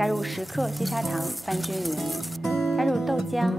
加入十克细砂糖拌均匀，加入豆浆、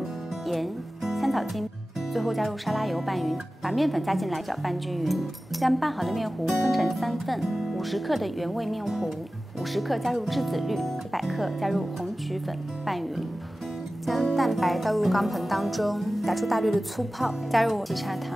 盐、香草精，最后加入沙拉油拌匀，把面粉加进来搅拌均匀。将拌好的面糊分成三份，五十克的原味面糊，五十克加入栀子绿，一百克加入红曲粉拌匀。将蛋白倒入钢盆当中，打出大略的粗泡，加入细砂糖，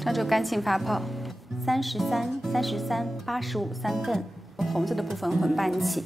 这样就干净发泡。三十三、三十三、八十五三份，红色的部分混拌起。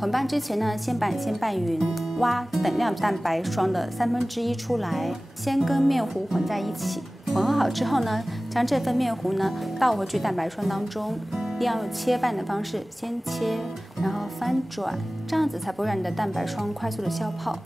混拌之前呢，先把先拌匀，挖等量蛋白霜的三分之一出来，先跟面糊混在一起。混合好之后呢，将这份面糊呢倒回去蛋白霜当中，一样用切拌的方式，先切，然后翻转，这样子才不会让你的蛋白霜快速的消泡。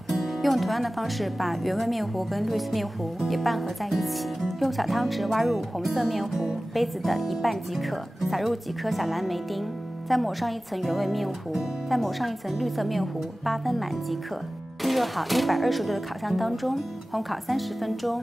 用同样的方式把原味面糊跟绿色面糊也拌合在一起，用小汤匙挖入红色面糊杯子的一半即可，撒入几颗小蓝莓丁，再抹上一层原味面糊，再抹上一层绿色面糊，八分满即可。预热好一百二十度的烤箱当中烘烤三十分钟。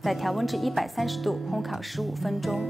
再调温至一百三十度烘烤十五分钟，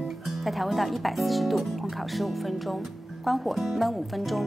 再调温到一百四十度烘烤十五分钟，关火焖五分钟。